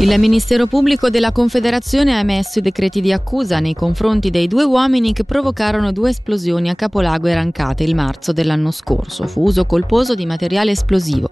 Il Ministero Pubblico della Confederazione ha emesso i decreti di accusa nei confronti dei due uomini che provocarono due esplosioni a Capolago e Rancate il marzo dell'anno scorso. Fu uso colposo di materiale esplosivo.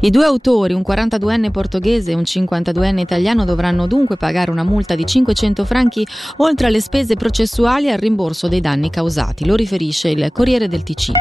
I due autori, un 42enne portoghese e un 52enne italiano, dovranno dunque pagare una multa di 500 franchi oltre alle spese processuali e al rimborso dei danni causati. Lo riferisce il Corriere del Ticino.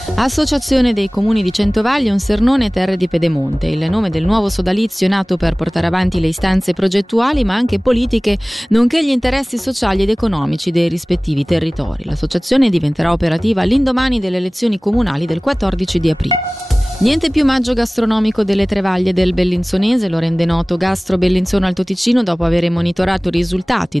Associazione dei comuni di Centovalle, un Sernone Terre di Pedemonte, il nome del nuovo sodalizio nato per portare avanti le istanze progettuali ma anche politiche, nonché gli interessi sociali ed economici dei rispettivi territori. L'associazione diventerà operativa all'indomani delle elezioni comunali del 14 di aprile. Niente più maggio gastronomico delle Trevaglie del Bellinzonese, lo rende noto Gastro Bellinzono Alto Ticino dopo aver monitorato i risultati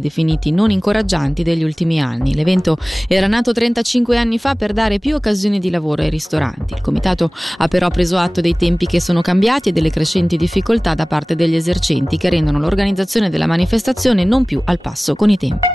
definiti non incoraggianti degli ultimi anni. L'evento era nato 35 anni fa per dare più occasioni di lavoro ai ristoranti. Il comitato ha però preso atto dei tempi che sono cambiati e delle crescenti difficoltà da parte degli esercenti che rendono l'organizzazione della manifestazione non più al passo con i tempi.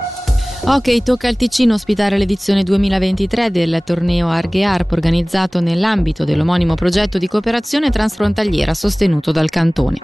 Ok, tocca al Ticino ospitare l'edizione 2023 del torneo Arghe Arp organizzato nell'ambito dell'omonimo progetto di cooperazione transfrontaliera sostenuto dal Cantone.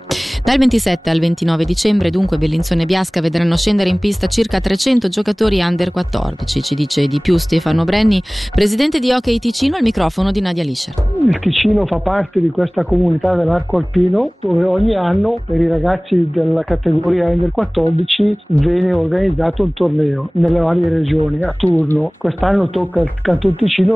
Dal 27 al 29 dicembre dunque Bellinzone e Biasca vedranno scendere in pista circa 300 giocatori under 14, ci dice di più Stefano Brenni, presidente di Hockey Ticino al microfono di Nadia Lischer. Il Ticino fa parte di questa comunità dell'arco alpino dove ogni anno per i ragazzi della categoria under 14 viene organizzato un torneo nelle varie regioni a turno. Quest'anno tocca al Canton Ticino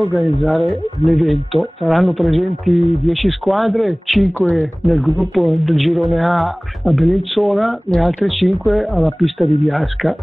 organizzare l'evento. Saranno presenti 10 squadre, 5 nel gruppo del girone A a Bellinzona e altre 5 alla pista di Biasca.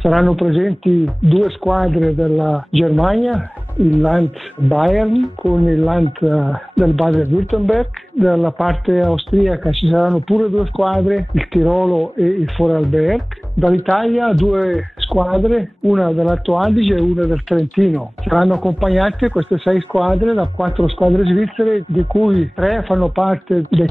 Saranno presenti due squadre della Germania il Land Bayern con il Land eh, del Baden-Württemberg. Dalla parte austriaca ci saranno pure due squadre, il Tirolo e il Vorarlberg. Dall'Italia due squadre, una dell'Alto Adige e una del Trentino. Saranno accompagnate queste sei squadre da quattro squadre svizzere, di cui tre fanno parte dei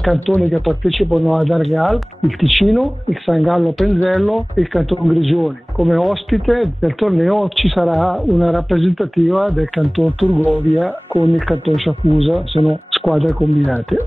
cantoni che partecipano ad Argal, il Ticino, il San Gallo Penzello e il Canton Grigioni. Come ospite del torneo ci sarà una rappresentativa del Canton Turgovia con il Canton Sciacusa, sono squadre combinate.